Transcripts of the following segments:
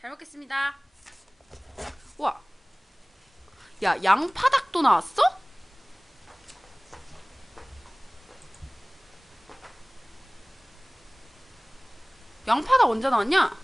잘 먹겠습니다. 우와. 야, 양파닭도 나왔어? 양파닭 언제 나왔냐?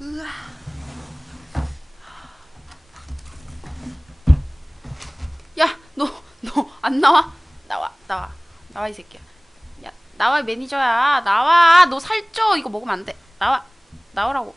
으아. 야, 너, 너 안 나와? 나와, 나와, 나와 이 새끼야. 야, 나와 매니저야, 나와. 너 살쪄. 이거 먹으면 안 돼. 나와, 나오라고.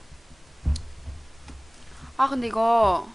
아, 근데 이거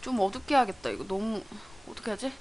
좀 어둡게 해야겠다. 이거 너무 어떻게 하지?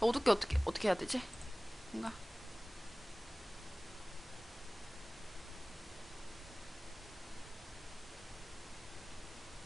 어둡게 어떻게 어떻게 해야 되지? 뭔가.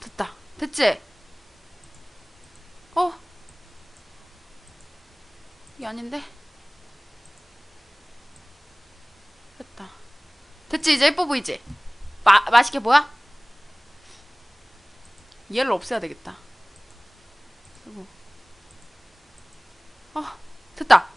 됐다. 됐지? 어? 이게 아닌데? 됐다. 됐지? 이제 예뻐 보이지? 마, 맛있게 보여? 얘를 없애야 되겠다. 그리고. 어, 됐다.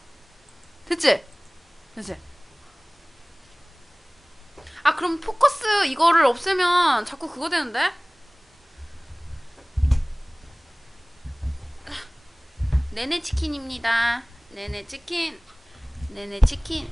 됐지? 됐지? 아, 그럼 포커스 이거를 없애면 자꾸 그거 되는데? 네네 치킨입니다. 네네 치킨. 네네 치킨.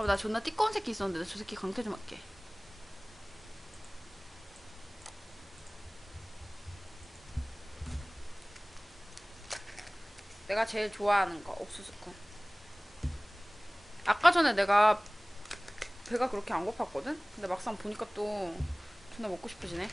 잠깐만 나 존나 띠꺼운 새끼 있었는데 저 새끼 강퇴 좀 할게. 내가 제일 좋아하는 거 옥수수콘. 아까 전에 내가 배가 그렇게 안 고팠거든? 근데 막상 보니까 또 존나 먹고 싶어지네.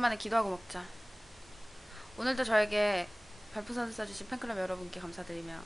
오랜만에 기도하고 먹자. 오늘도 저에게 별풍선을 써주신 팬클럽 여러분께 감사드리며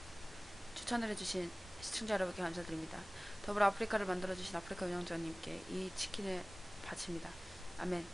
추천을 해주신 시청자 여러분께 감사드립니다. 더불어 아프리카를 만들어주신 아프리카 운영자님께 이 치킨을 바칩니다. 아멘.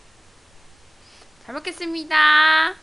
잘 먹겠습니다.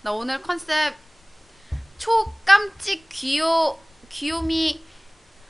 나 오늘 컨셉 초깜찍 귀요 귀요미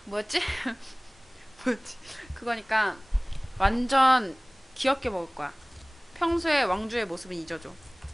뭐였지? 뭐였지? 그거니까 완전 귀엽게 먹을 거야. 평소에 왕주의 모습은 잊어줘.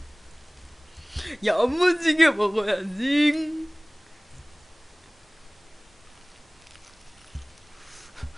야무지게 먹어야지.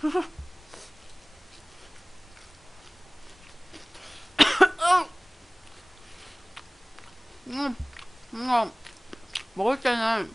음, 음, 먹을 때는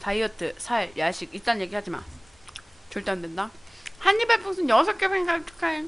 다이어트, 살, 야식 이딴 얘기 하지 마. 절대 안 된다. 한 입에 풍선 여섯 개 생각해.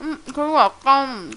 음, 그리고 약간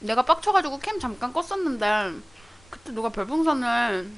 내가 빡쳐가지고 캠 잠깐 껐었는데 그때 누가 별풍선을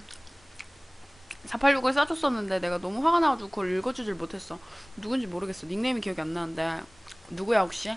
486을 싸줬었는데 내가 너무 화가 나가지고 그걸 읽어주질 못했어. 누군지 모르겠어. 닉네임이 기억이 안 나는데 누구야 혹시?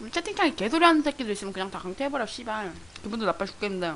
음, 채팅창에 개소리 하는 새끼들 있으면 그냥 다 강퇴해버려 씨발. 기분도 나빠 죽겠는데.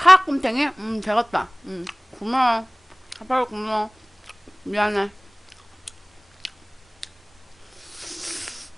카약 곰탱이? 음, 되겠다. 음, 고마워. 아빠를 고마워. 미안해.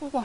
오고.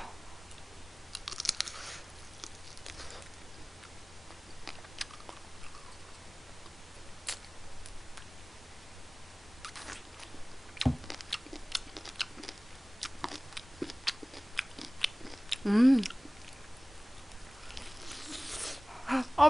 음.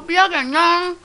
아, 미안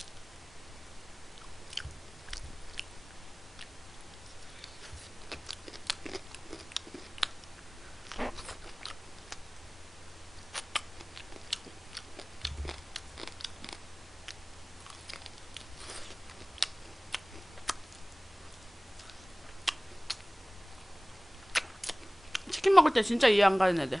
때 진짜 이해 안 가는 애들.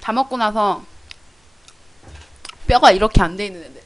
다 먹고 나서 뼈가 이렇게 안 돼 있는 애들.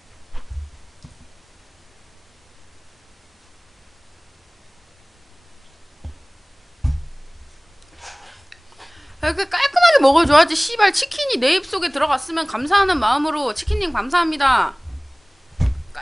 이렇게 깔끔하게 먹어줘야지 씨발 치킨이 내 입속에 들어갔으면 감사하는 마음으로 치킨님 감사합니다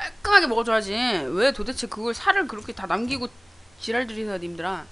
깔끔하게 먹어줘야지. 왜 도대체 그걸 살을 그렇게 다 남기고 지랄들이세요, 님들아.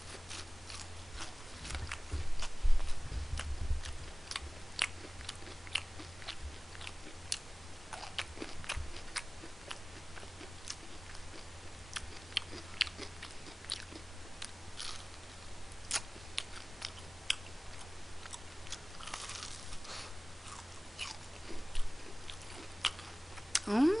음,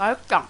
맛있다.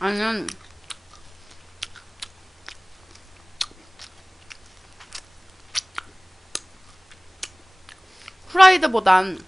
아니 면 후라이드보단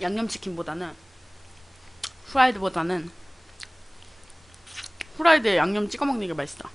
양념치킨보다는 후라이드보다는 후라이드에 양념 찍어 먹는 게 맛있어.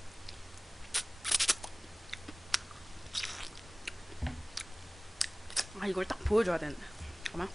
아 이걸 딱 보여줘야 되는데. 잠깐만.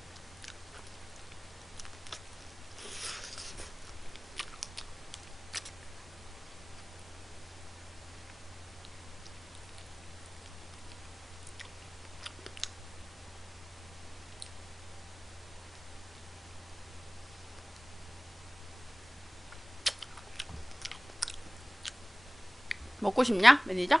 먹고 싶냐, 매니저?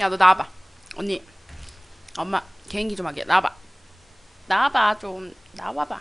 야, 너 나와봐. 언니. 엄마, 개인기 좀 하게. 나와봐. 나와봐, 좀. 나와봐.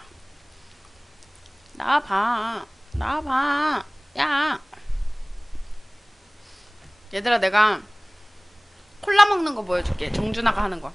나와봐. 나와봐. 야. 얘들아, 내가 콜라 먹는 거 보여줄게. 정준아가 하는 거.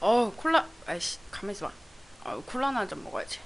어, 콜라. 아이씨, 가만히 있어 봐. 어, 콜라나 좀 먹어야지.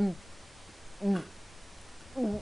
음, 음, 음.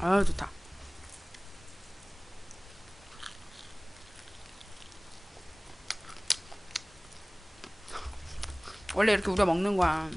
아 좋다. 원래 이렇게 우려 먹는 거야.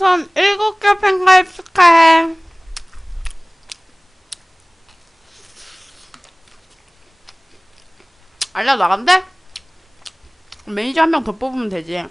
풍선 7개 팬가입 축하해. 알려 나간대? 매니저 한 명 더 뽑으면 되지.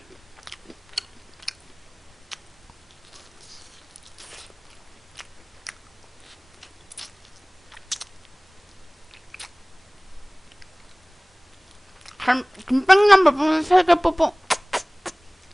갈- 김빵남 별풍선 3개 뽑고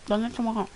너네 좀 먹어.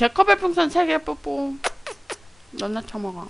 제컵 별풍선 3개 뽑고 너네 처먹어.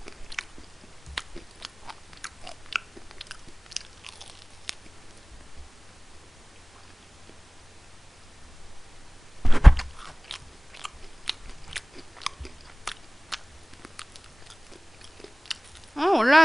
아, 원래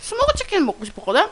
스모그 치킨 먹고 싶었거든?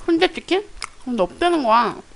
훈제 치킨? 근데 없다는 거야.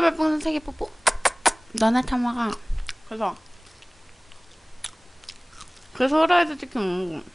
별풍선 3개 뽑고 너나 참아가. 그래서 그래서 후라이드 치킨 먹는 거.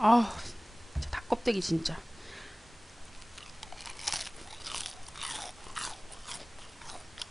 아우, 진짜 닭 껍데기 진짜.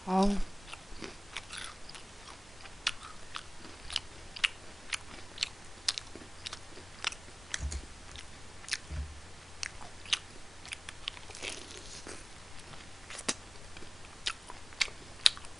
아우.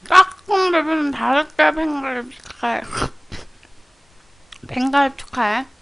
깍꿍 레벨은 다섯 개 뱅갈 축하해. 뱅갈 축하해.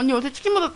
언니 요새 치킨보다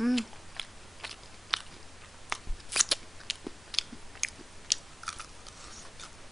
음.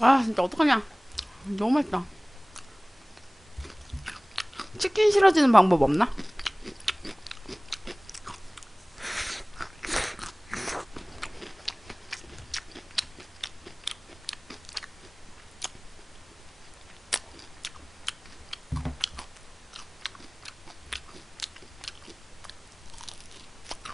아 진짜 어떡하냐 너무 맛있다 치킨 싫어지는 방법 없나?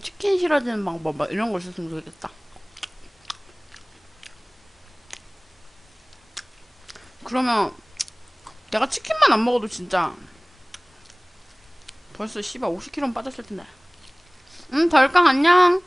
치킨 싫어지는 방법 막 이런 거 있었으면 좋겠다 그러면 내가 치킨만 안 먹어도 진짜 벌써 씨발 50kg 빠졌을 텐데. 응, 덜깡 안녕.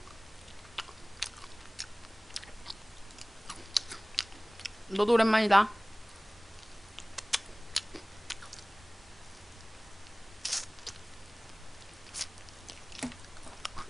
너도 오랜만이다.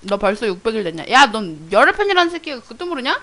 너 벌써 600일 됐냐? 야, 넌 열혈 팬이라는 새끼가 그것도 모르냐?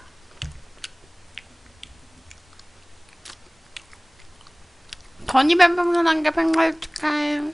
건이 뱀병선 한개 팬가입 축하해요.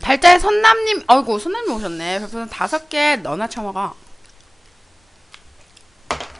달자의 선남님, 아이고, 선남님 오셨네. 별풍선 다섯 개 너나 처먹어.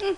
응.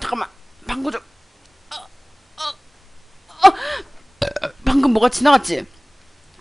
잠깐만, 방구 좀. 뭐가 지나갔지?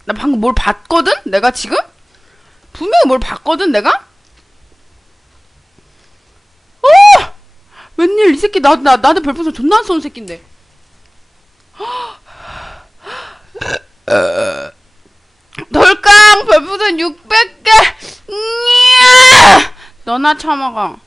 나 방금 뭘 봤거든? 내가 지금? 분명히 뭘 봤거든, 내가? 어! 웬일, 이 새끼, 나, 나, 나한테 별풍선 존나 안 쏘는 새끼인데. 돌깡 별풍선 600개! 냐! 너나 처먹어.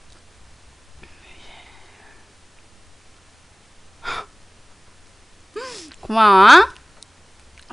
고마워.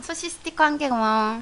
서시 스티커 한 개 고마워.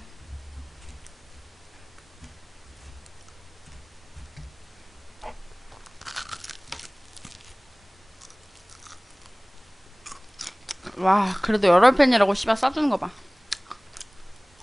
와, 그래도 열혈 팬이라고 씨발 싸주는 거 봐.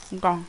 그니까.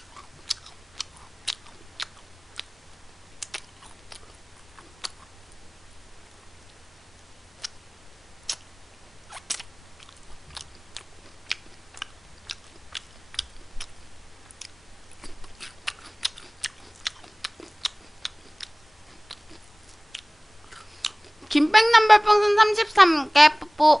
김백남 별풍선 33개 뿌뿌.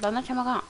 너나 참아가.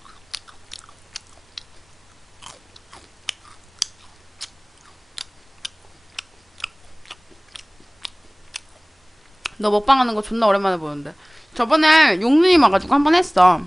너 먹방 하는 거 존나 오랜만에 보는데. 저번에 용눈이 와가지고 한 번 했어.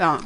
야,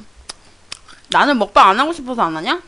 나는 먹방 안 하고 싶어서 안 하냐?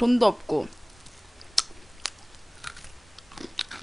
돈도 없고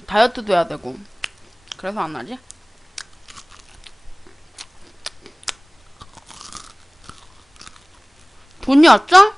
다이어트도 해야 되고 그래서 안 하지? 돈이 왔죠?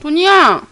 돈이야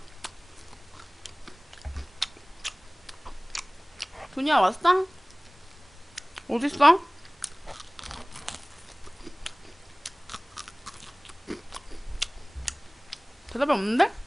돈이야 왔어? 어딨어? 대답이 없는데?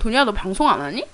돈이야 너 방송 안 하니?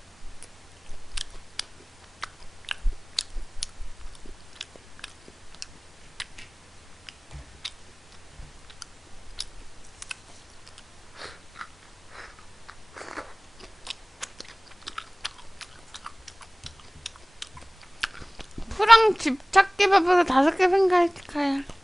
집 찾기 바빠서 다섯 개 생각할까요?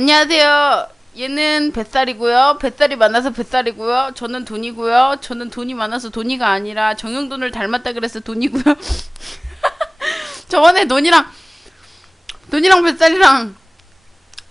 안녕하세요. 얘는 뱃살이고요. 뱃살이 많아서 뱃살이고요. 저는 돈이고요. 저는 돈이 많아서 돈이가 아니라 정영돈을 닮았다 그래서 돈이고요. 저번에 돈이랑 돈이랑 뱃살이랑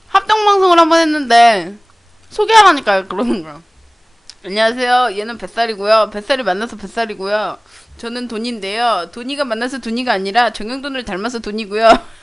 합동 방송을 한번 했는데 소개하라니까 그러는 거야. 안녕하세요. 얘는 뱃살이고요. 뱃살이 만나서 뱃살이고요. 저는 돈인데요. 돈이가 만나서 돈이가 아니라 정영돈을 닮아서 돈이고요.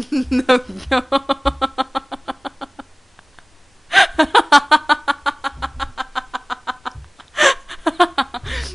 존나 웃겨.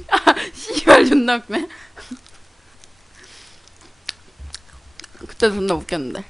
아, 씨발 존나 웃네. 그때 존나 웃겼는데.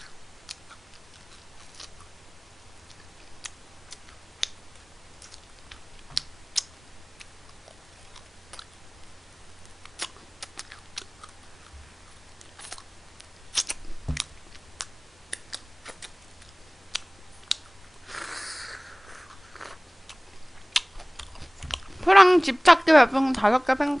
프랑 집 찾기 별풍 다섯 개 팽,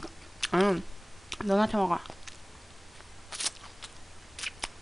응. 너나 처먹어.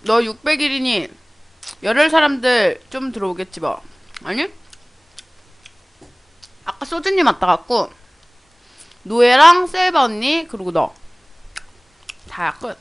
너 600일이니 열혈 사람들 좀 들어오겠지 뭐. 아니? 아까 소주님 왔다 갔고 노예랑 셀바 언니 그리고 너. 다야 끝.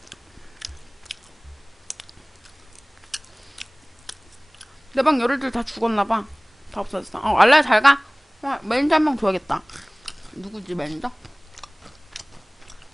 내 방 열혈들 다 죽었나봐. 다 없어졌어. 어, 알라야 잘 가. 어, 매니저 한 명 줘야겠다. 누구지 매니저?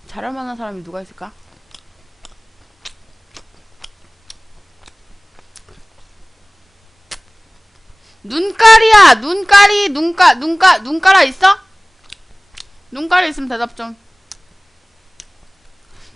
잘할 만한 사람이 누가 있을까? 눈깔이야 눈깔이 눈깔 눈깔 눈깔아 있어? 눈깔이 있으면 대답 좀.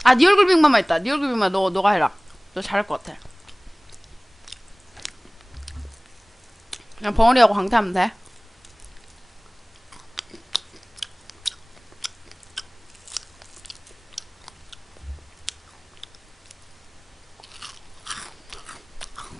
아, 네 얼굴 빅마마 있다. 네 얼굴 빅마 너 너가 해라. 너 잘할 것 같아. 그냥 벙어리하고 강퇴하면 돼.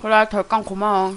그래 덜깡 고마워.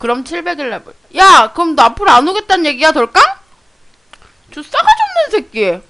그럼 700일 레벨. 야, 그럼 너 앞으로 안 오겠다는 얘기야, 덜깡? 저 싸가지 없는 새끼.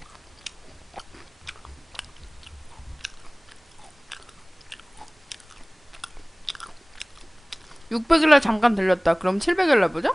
(600일날) 잠깐 들렸다 그럼 (700일날) 보자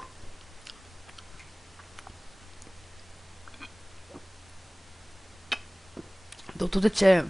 너 도대체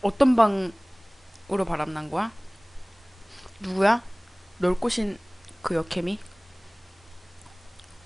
어떤 방으로 바람난 거야? 누구야? 널 꼬신 그 여캠이?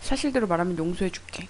사실대로 말하면 용서해줄게.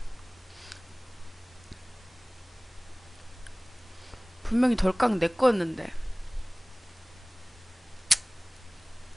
분명히 덜깡 내 거였는데.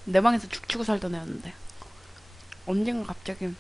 내 방에서 죽치고 살던 애였는데. 언젠가 갑자기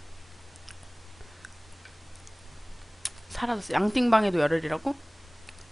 사라졌어. 양띵방에도 열혈이라고?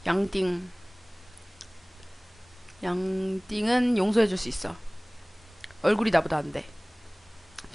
양띵. 양띵은 용서해줄 수 있어. 얼굴이 나보다 안 돼.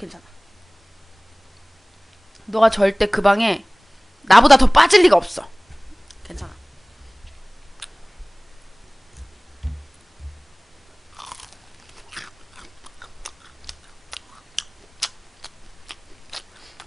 괜찮아. 너가 절대 그 방에 나보다 더 빠질 리가 없어. 괜찮아.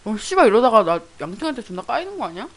어, 씨발 이러다가 나 양띵한테 존나 까이는 거 아니야?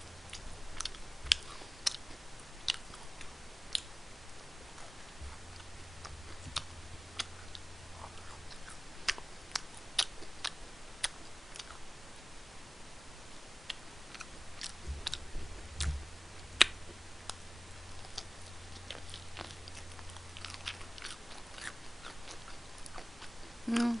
음,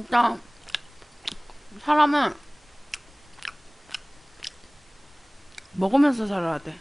진짜 사람은 먹으면서 살아야 돼.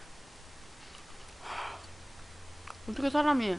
어떻게 사람이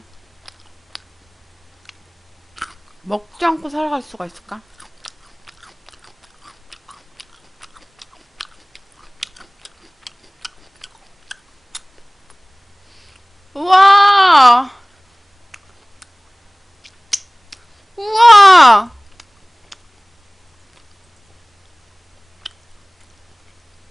먹지 않고 살아갈 수가 있을까? 우와! 우와!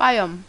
빠염.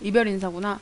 이별 인사구나.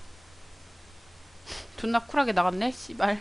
존나 쿨하게 나갔네, 씨발.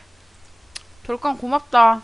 돌깡 고맙다.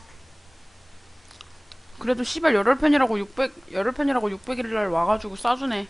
그래도 씨발 열흘 편이라고 600, 열흘 편이라고 600일 날 와가지고 싸주네.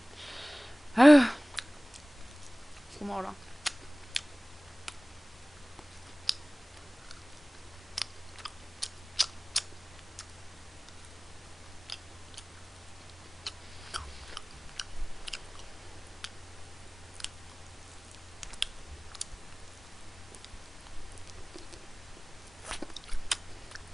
아휴. 고마워라.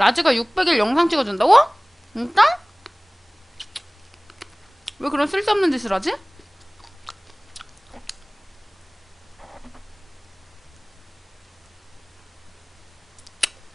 라즈가 600일 영상 찍어준다고? 진짜? 왜 그런 쓸데없는 짓을 하지?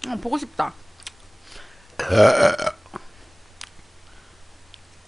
어, 보고 싶다.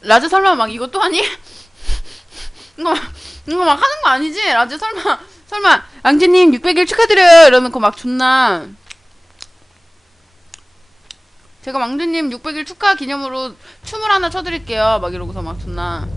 라즈 설마 막 이것도 하니? 이거, 막- 이거 막 하는 거 아니지? 라즈 설마, 설마, 양재님 600일 축하드려요! 이러놓고 막 존나. 제가 망주님 600일 축하 기념으로 춤을 하나 춰드릴게요. 막 이러고서 막 존나.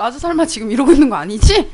라즈 설마 지금 이러고 있는 거 아니지?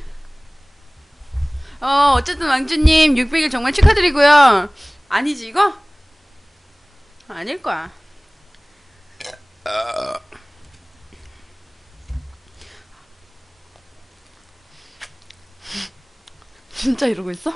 어, 어쨌든 왕주님 600일 정말 축하드리고요. 아니지 이거? 아닐 거야. 진짜 이러고 있어?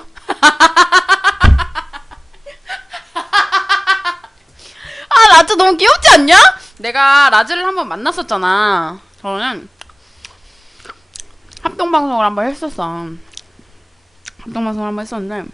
아, 라즈 너무 귀엽지 않냐? 내가 라즈를 한번 만났었잖아. 저는 합동방송을 한번 했었어. 합동방송을 한번 했었는데,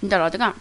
진짜 라즈가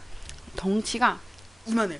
덩치가 이만해.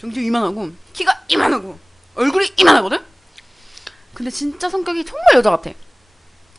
덩치 이만하고, 키가 이만하고, 얼굴이 이만하거든? 근데 진짜 성격이 정말 여자 같아.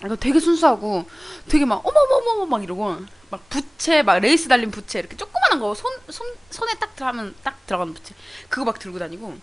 이거 되게 순수하고, 되게 막, 어머머머머 막 이러고, 막 부채, 막 레이스 달린 부채, 이렇게 조그만한 거, 손, 손, 손에 딱 들어가면 딱 들어가는 부채. 그거 막 들고 다니고,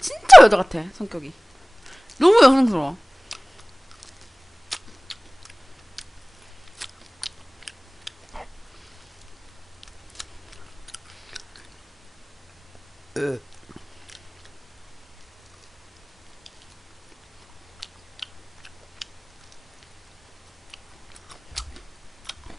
진짜 여자 같아, 성격이. 너무 여성스러워.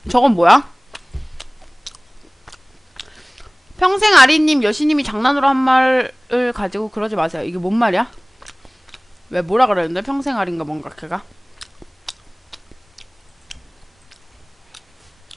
저건 뭐야? 평생 아리님 여신님이 장난으로 한 말을 가지고 그러지 마세요. 이게 뭔 말이야? 왜 뭐라 그랬는데 평생 아리인가 뭔가 걔가?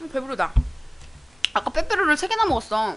음, 배부르다. 아까 빼빼로를 세 개나 먹었어.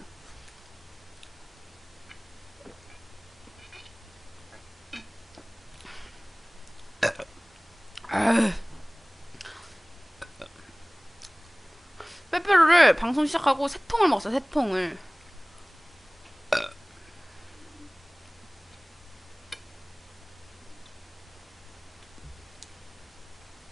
빼빼로를 방송 시작하고 세 통을 먹었어, 세 통을.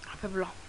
아, 배불러.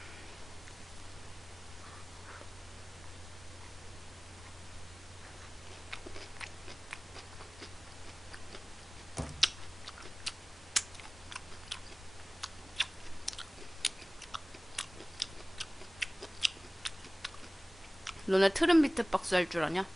너네 트름 비트박스 할 줄 아냐?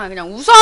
거잖아. 그냥 웃어!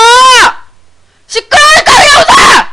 시끄러우니까 그냥 웃어!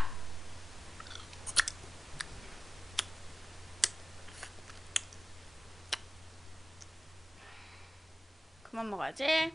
그만 먹어야지.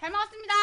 잘 먹었습니다.